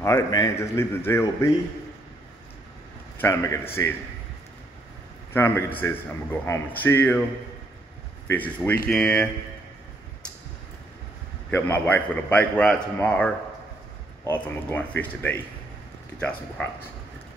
All right, man, just leaving the JOB. Trying to make a decision. Trying to make a decision. I'm gonna go home and chill, fish this weekend, help my wife with a bike ride tomorrow, or if I'm gonna go and fish today, get y'all some crocs.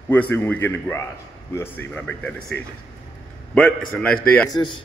We'll see when we get in the garage. We'll see when I make that decision. But it's a nice day. Access.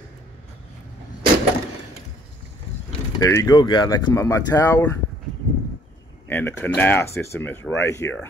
There you go, guys. I come up my tower, and the canal system is right here.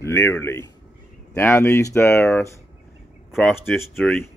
Literally, down these stairs, across this street,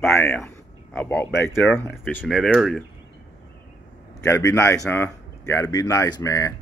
bam. I walk back there and fish in that area. Gotta be nice, huh? Gotta be nice, man.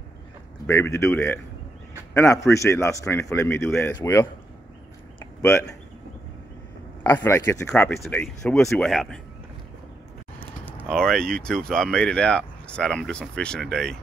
Baby to do that. And I appreciate Las Colinas for letting me do that as well. But I feel like catching crappies today, so we'll see what happens. All right, YouTube, so I made it out. Decided I'm gonna do some fishing today.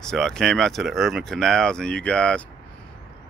So I came out to the urban canals and you guys,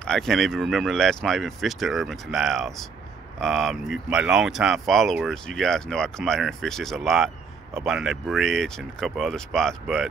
I can't even remember the last time I even fished the urban canals. Um, you, my longtime followers, you guys know I come out here and fish this a lot up on that bridge and a couple other spots, but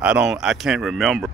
I don't, I can't remember.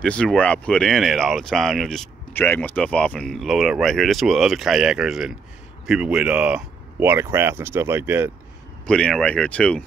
This is where I put in it all the time, you know, just drag my stuff off and load up right here. This is what other kayakers and people with uh, watercraft and stuff like that put in right here too.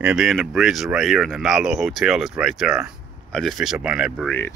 And then the bridge is right here and the NYLO Hotel is right there. I just fish up on that bridge.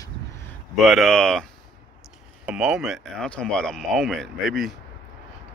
But uh a moment, and I'm talking about a moment, maybe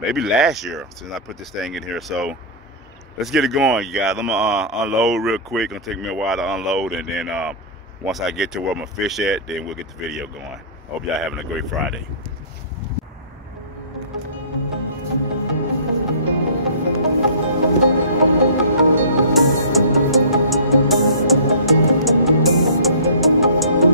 maybe last year since I put this thing in here. So let's get it going, you guys. I'm gonna uh, unload real quick. Gonna take me a while to unload, and then uh, once I get to where I'm gonna fish at, then we'll get the video going. Hope y'all having a great Friday.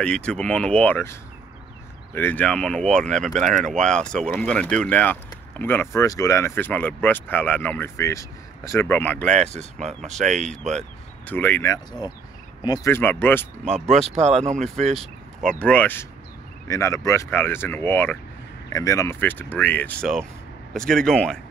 All right, YouTube, I'm on the waters. Ladies and gentlemen, I'm on the water and I haven't been out here in a while. So what I'm gonna do now, I'm gonna first go down and fish my little brush pile I normally fish. I should have brought my glasses, my, my shades, but too late now. So I'm gonna fish my brush, my brush pile I normally fish, or brush. And not a brush pile, just in the water. And then I'm gonna fish the bridge. So let's get it going.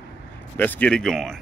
Let's get it going.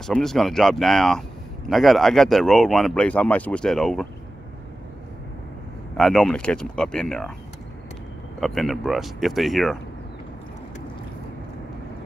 So I'm just gonna drop down. And I got I got that road runner blade, so I might switch that over. I normally catch them up in there, up in the brush, if they hear.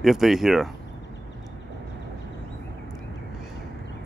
If they hear.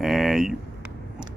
And you,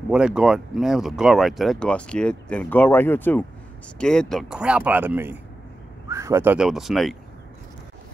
boy, that guard, man, was a guard right there. That guard scared, and a guard right here too, scared the crap out of me. Whew, I thought that was a snake.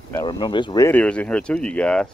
Now remember, it's red ears in here too, you guys.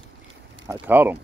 I caught them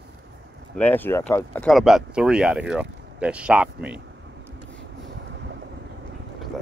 last year. I caught, I caught about three out of here that shocked me.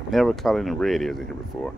I've never caught any red ears in here before.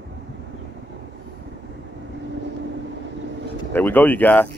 There we go, you guys.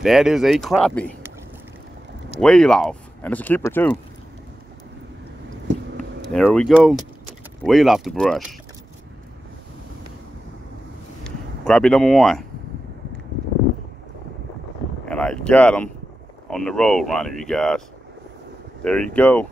That is a crappie. Whale off. And it's a keeper too. There we go. Whale off the brush. Crappie number one. And I got him on the road runner, you guys. There you go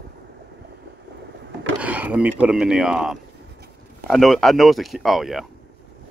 let me put them in the um I know I know it's a oh yeah.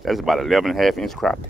That's about 11 and a half inch crappie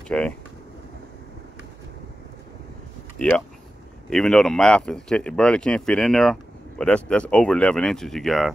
okay. Yeah even though the mouth is it barely can't fit in there but that's that's over 11 inches you guys.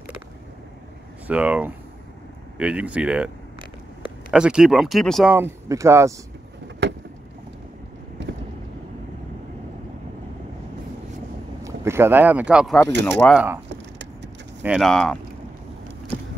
So yeah you can see that. That's a keeper. I'm keeping some because because I haven't caught crappies in a while. And um,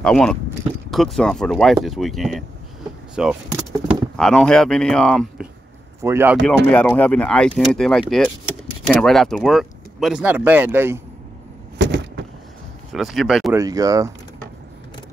I want to cook some for the wife this weekend. So I don't have any, um, before y'all get on me, I don't have any ice or anything like that. Came right after work, but it's not a bad day. So let's get back with you guys.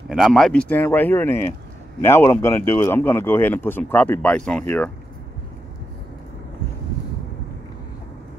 And I might be standing right here and then. Now what I'm gonna do is I'm gonna go ahead and put some crappie bites on here.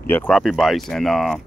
Yeah, crappie bites and uh,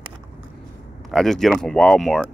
I just get them from Walmart.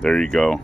There you go.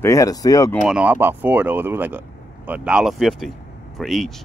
They had a sale going on. I bought four of those. It was like a, a dollar fifty for each.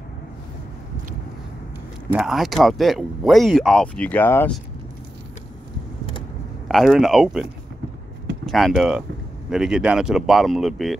Now I caught that way off, you guys. Out here in the open. Kinda let it get down into the bottom a little bit.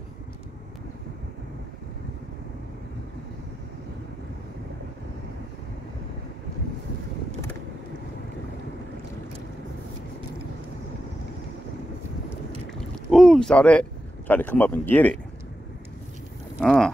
Saw that? Tried to come up and get it. Uh.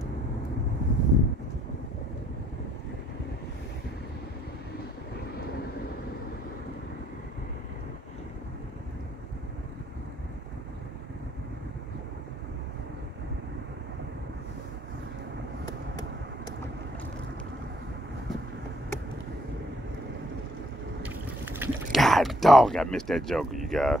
I missed that joke, you guys.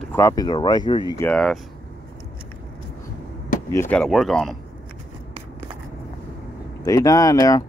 The crappies are right here, you guys. You just gotta work on them. They dying there.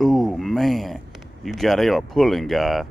Oh man, you got they are pulling, guys.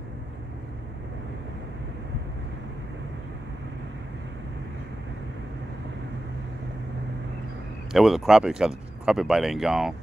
That was a crappie because the crappie bite ain't gone.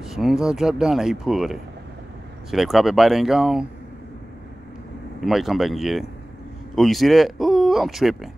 As soon as I dropped down there, he pulled it. See that crappie bite ain't gone? You might come back and get it. Oh, you see that? Ooh, I'm tripping.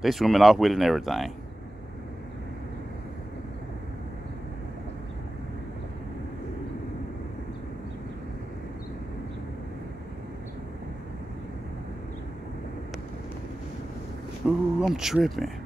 They swimming off with it and everything. Ooh, I'm tripping.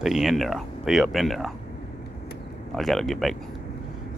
They in there. They up in there. I gotta get back.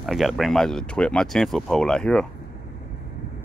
I gotta bring my the 12, my 10 foot pole out here.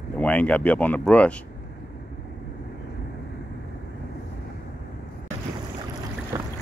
Then we ain't gotta be up on the brush.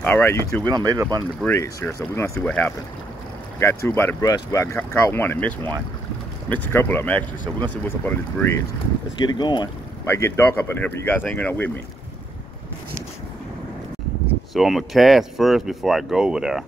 All right, YouTube, we done made it up under the bridge here, so we're gonna see what happened. Got two by the brush, but I ca caught one and missed one. Missed a couple of them actually, so we're gonna see what's up under this bridge. Let's get it going. Might get dark up in here, but you guys ain't gonna with me. So I'm gonna cast first before I go over there.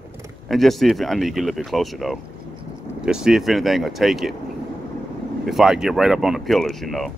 And just see if, I need to get a little bit closer though. Just see if anything will take it. If I get right up on the pillars, you know.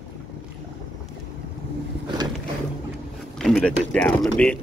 Let me let this down a little bit.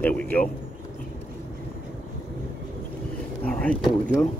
There we go. All right, there we go.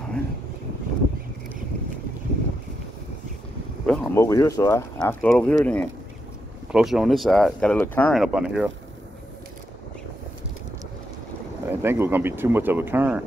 All right. Well, I'm over here, so I, I'll start over here then. Closer on this side. Got a little current up under here. I didn't think it was gonna be too much of a current.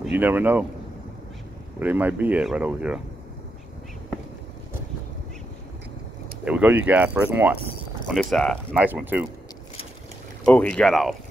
But you never know where they might be at right over here. There we go, you guys. First one on this side. Nice one too. Oh, he got off.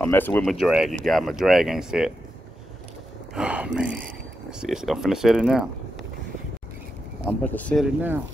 I'm messing with my drag, you guys. My drag ain't set. Oh man. Let's see. I'm finna set it now. I'm about to set it now.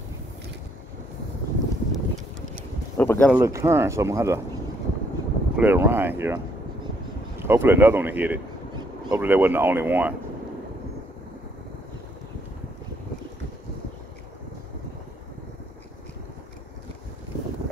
Oh, but got a little current, so I'm gonna have to play around here. Hopefully another one hit it. Hopefully that wasn't the only one.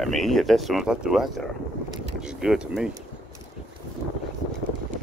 I mean, he hit that as soon as I threw out there, which is good to me.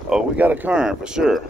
Oh, we got a current for sure.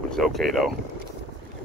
Which is okay though.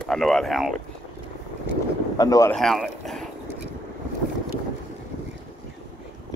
I know how to handle it. I know how to handle it.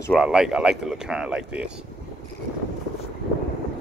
What I like. I like the little current like this.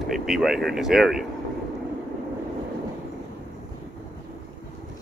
They be right here in this area.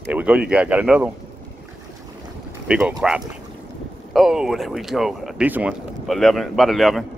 There we go, you guys. Got another one. Big old crappie. Oh, there we go. A decent one. 11, about 11.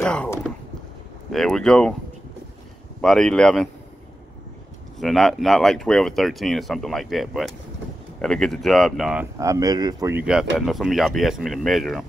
Oh, there we go. About 11. So not not like 12 or 13 or something like that, but that'll get the job done. I measure it for you guys. I know some of y'all be asking me to measure them.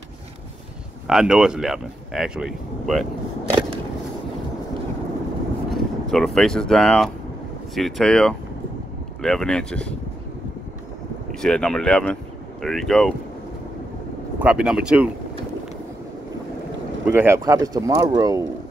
I know it's 11, actually, but so the face is down. See the tail? 11 inches. You see that number 11? There you go. Crappie number two. We're gonna have crappies tomorrow.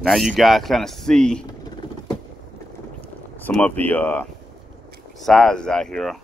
Now you guys kind of see some of the uh, sizes out here.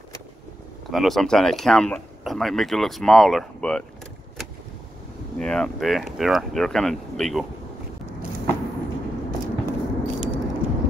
Cause I know sometimes that camera might make it look smaller, but yeah, they they're they're kind of legal.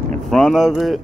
In front of it.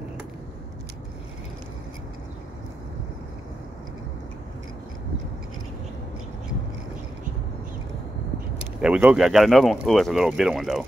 There we go. I got another one. Oh, it's a little bit one though.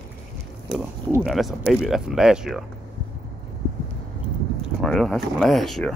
Ooh, now that's a baby. That's from last year. Right, oh, that's from last year.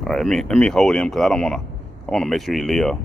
All right, let me let me hold him because I don't want to. I want to make sure he live.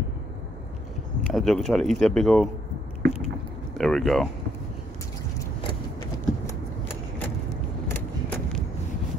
That joker try to eat that big old. There we go.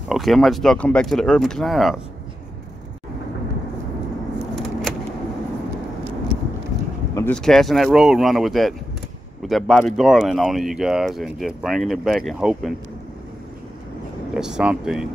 Okay, I might start coming back to the urban canals. I'm just casting that road runner with that with that Bobby Garland on it, you guys, and just bringing it back and hoping that something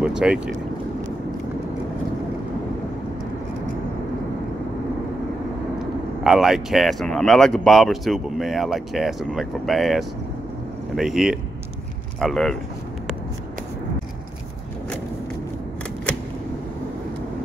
will take it. I like casting. I mean, I like the bobbers too, but man, I like casting like for bass, and they hit. I love it.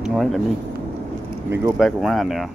All right, let me let me go back around now.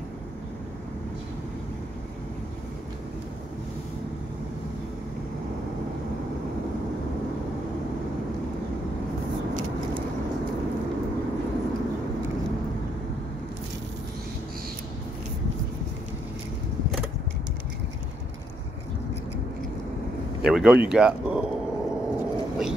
There we go, you got. Oh, wait.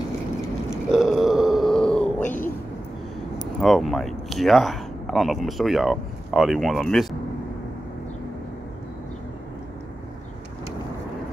Oh, wait. Oh my God. I don't know if I'm gonna show y'all all these ones I'm missing.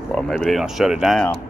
Well, maybe they don't shut it down.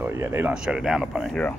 Oh yeah, they don't shut it down up on here.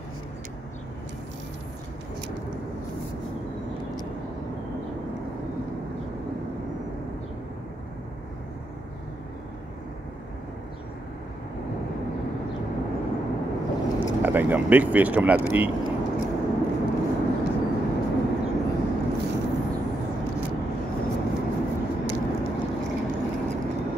Big fish coming out to eat.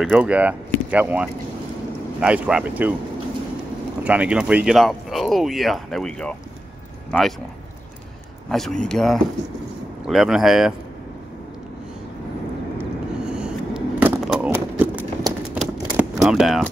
We go, guy. Got one. Nice crappie, too. I'm trying to get him before you get off. Oh, yeah. There we go. Nice one. Nice one, you got. 11 and a half. Uh-oh. Come down.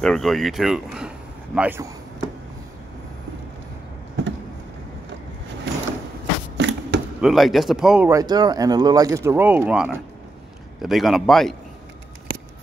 There we go, YouTube. Nice one. Look like that's the pole right there, and it look like it's the road runner that they're gonna bite.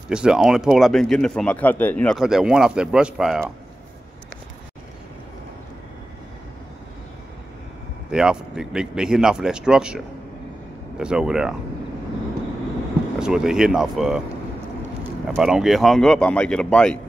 This is the only pole I've been getting it from. I cut that, you know, I cut that one off that brush pile. They off, they, they, they hitting off of that structure that's over there. That's what they're hitting off of. If I don't get hung up, I might get a bite.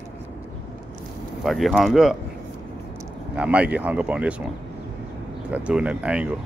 If I get hung up, I might get hung up on this one. I threw in that angle.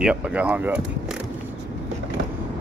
Yep, I got hung up.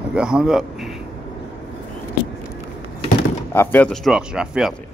I got hung up. I felt the structure. I felt it.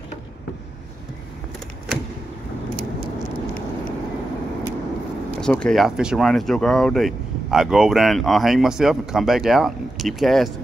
That's okay. I fish around this joker all day. I go over there and uh, hang myself and come back out and keep casting.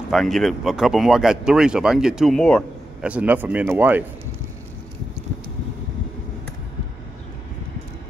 If I can get a couple more, I got three. So if I can get two more, that's enough for me and the wife.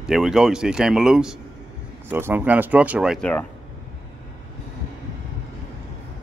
There we go. You see it came loose? So some kind of structure right there.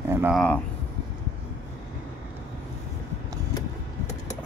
And uh,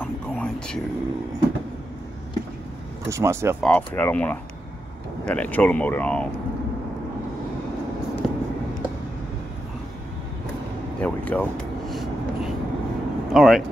I'm going to push myself off here. I don't want to have that trolling motor on. There we go. All right.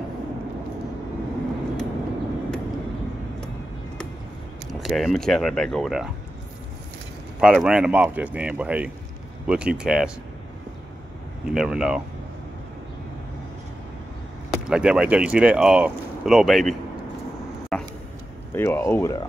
Okay, let me cast right back over there. Probably ran them off just then, but hey, we'll keep casting. You never know. Like that right there. You see that? Oh, little baby. They are over there.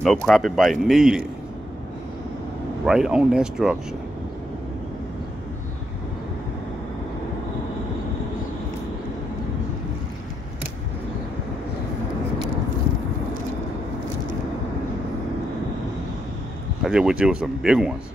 No crappie bite needed. Right on that structure. I there was some big ones.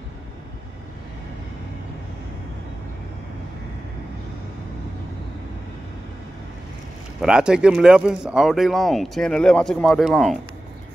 But I take them 11s all day long. 10, 11, I take them all day long.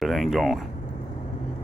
It ain't going.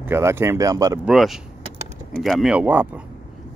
Because I came down by the brush and got me a whopper.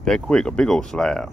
That quick, a big old slab.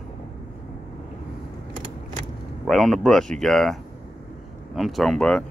Right on the brush, you guys. I'm talking about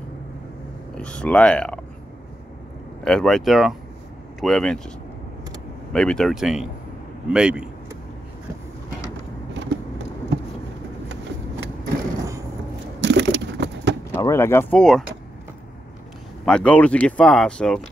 a slab. That's right there, 12 inches. Maybe 13. Maybe. All right, I got four. My goal is to get five, so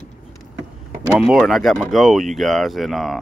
one more, and I got my goal, you guys, and uh,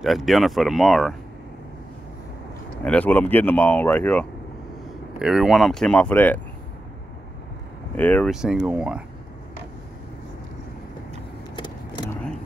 that's dinner for tomorrow. And that's what I'm getting them on right here. Every one of them came off of that. Every single one. All right.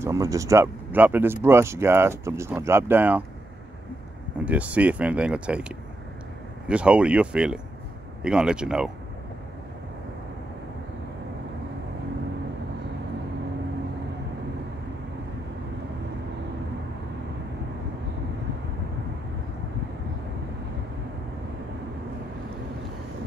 So I'm just drop drop in this brush, you guys. I'm just gonna drop down and just see if anything will take it. Just hold it, you'll feel it. He's gonna let you know.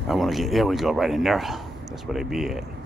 I want to get, there we go, right in there. That's where they be at.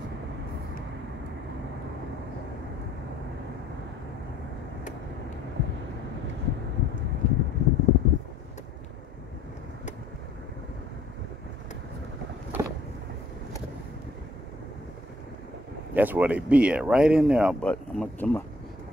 Where they be at, right in there. But I'm gonna, I'm gonna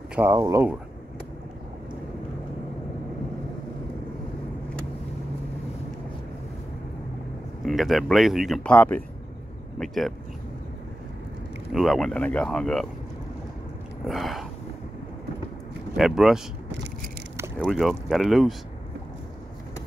try all over. And got that blazer, you can pop it, make that. Ooh, I went down and got hung up. That brush, there we go, got it loose.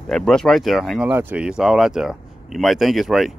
That brush right there, I ain't gonna lie to you, it's all out there. You might think it's right,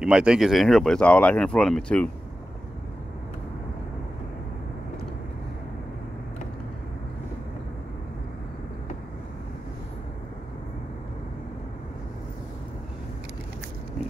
you might think it's in here, but it's all out here in front of me too.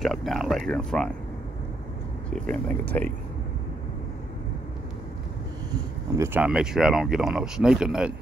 Drop down right here in front. See if anything will take. I'm just trying to make sure I don't get on no snake or nothing.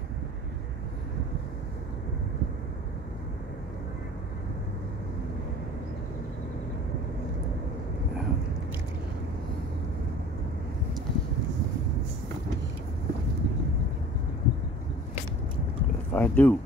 If I do,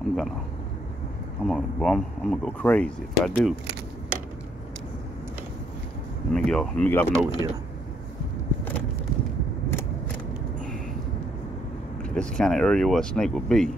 I'm gonna, I'm gonna, I'm gonna go crazy if I do. Let me go. Let me get up and over here. This kind of area where a snake would be.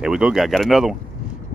There we go, guy. Got another one.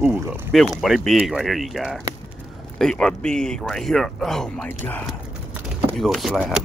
Ooh, a big one, but they big right here, you guys. They are big right here. Oh my God. You go slab.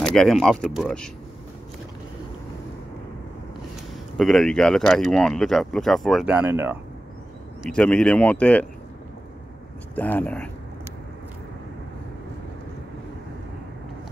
I got him off the brush. Look at that, you guys. Look how he wanted. Look how look how far it's down in there. You tell me he didn't want that? It's down there.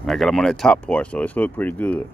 And I got him on that top part, so it's hooked pretty good.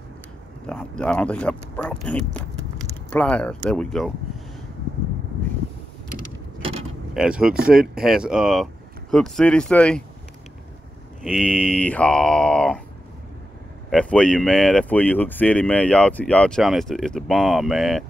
I don't think I brought any pliers. There we go. As Hook City has uh Hook City say, hee haw. That for you, man. That for you, Hook City, man. Y'all, y'all channel is the, is the bomb, man.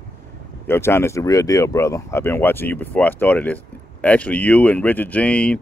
Your channel is the real deal, brother. I've been watching you before I started this. Actually, you and Richard Jean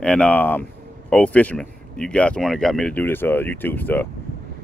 and um, Old Fisherman. You guys the one that got me to do this uh, YouTube stuff.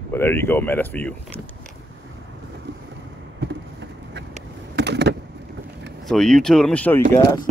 But there you go, man. That's for you. So YouTube, let me show you guys.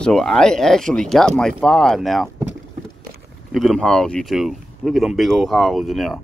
So I actually got my five now. Look at them hogs, YouTube. Look at them big old hogs in there.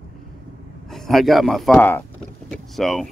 I got my five. So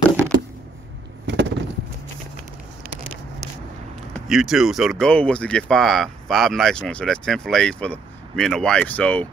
you too. So the goal was to get five, five nice ones. So that's 10 fillets for the, me and the wife. So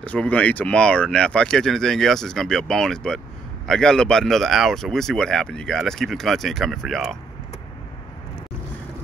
that's what we're gonna eat tomorrow. Now, if I catch anything else, it's gonna be a bonus, but I got a little about another hour, so we'll see what happens, you guys. Let's keep the content coming for y'all.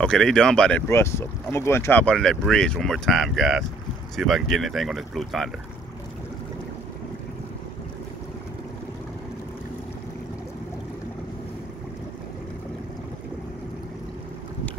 Okay, they done by that brush, so I'm gonna go and try about that bridge one more time, guys. See if I can get anything on this Blue Thunder.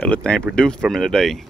That little thing produced for me today.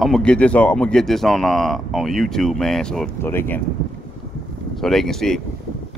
I'm gonna get this on. I'm gonna get this on uh, on YouTube, man, so so they can so they can see it.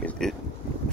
it, it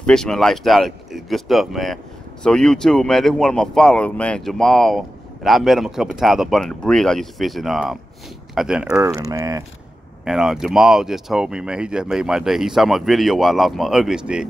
fisherman lifestyle is good stuff, man. So YouTube, man, this is one of my followers, man, Jamal, and I met him a couple times up under the bridge. I used to fish in um there in Irving, man. And uh, Jamal just told me, man, he just made my day. He saw my video while I lost my Ugly Stik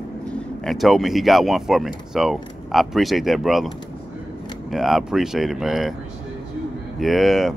and told me he got one for me. So I appreciate that, brother. Yeah, I appreciate it, man. Appreciate you, man. Yeah.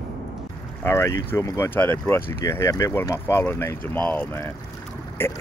All right, YouTube, I'm going to try that brush again. Hey, I met one of my followers named Jamal, man.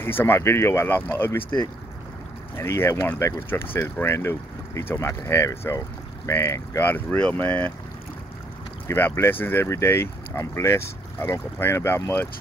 He saw my video I lost my Ugly Stik, and he had one on the back of his truck that says brand new. He told me I could have it. So, man, God is real, man. Give out blessings every day. I'm blessed. I don't complain about much.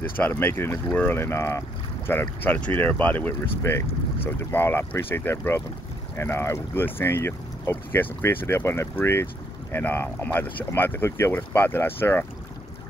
Just try to make it in this world and uh, try to try to treat everybody with respect. So, Jamal, I appreciate that, brother. And uh, it was good seeing you. Hope you catch some fish today up on that bridge. And uh, I'm gonna I'm gonna hook you up with a spot that I share,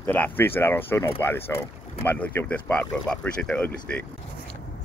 that I fish that I don't show nobody. So I'm gonna hook you up with that spot, bro. I appreciate that Ugly Stik.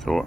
So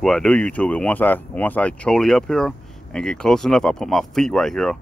what I do, YouTube, is once I once I trolley up here and get close enough, I put my feet right here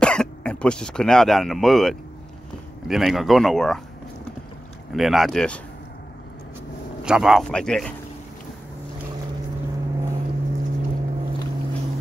and push this canal down in the mud. And then ain't gonna go nowhere. And then I just jump off like that.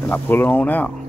And I pull it on out.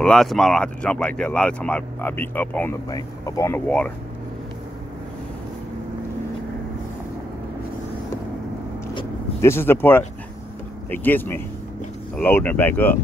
But a lot of time I don't have to jump like that. A lot of time I, I be up on the bank, up on the water. This is the part that gets me, loading it back up.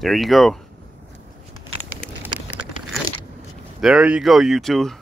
There you go. There you go, you two.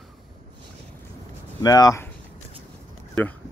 Now,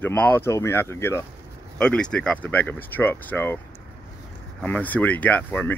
Jamal told me I could get a Ugly Stik off the back of his truck, so I'm gonna see what he got for me.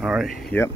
All right, yep.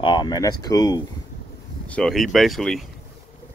Oh man, that's cool. So he basically,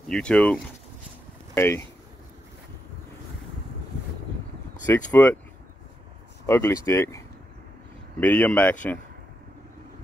YouTube, a six foot Ugly Stik, medium action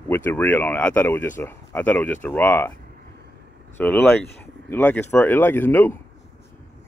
with the reel on it. I thought it was just a I thought it was just a rod. So it looked like it looked like it's it like it's new.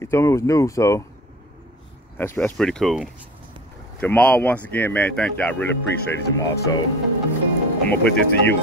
He told me it was new, so that's that's pretty cool. Jamal, once again, man, thank you. I really appreciate it, Jamal. So I'm gonna put this to use.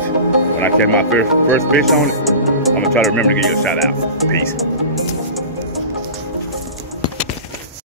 When I catch my first first fish on it, I'm gonna try to remember to give you a shout out. Peace.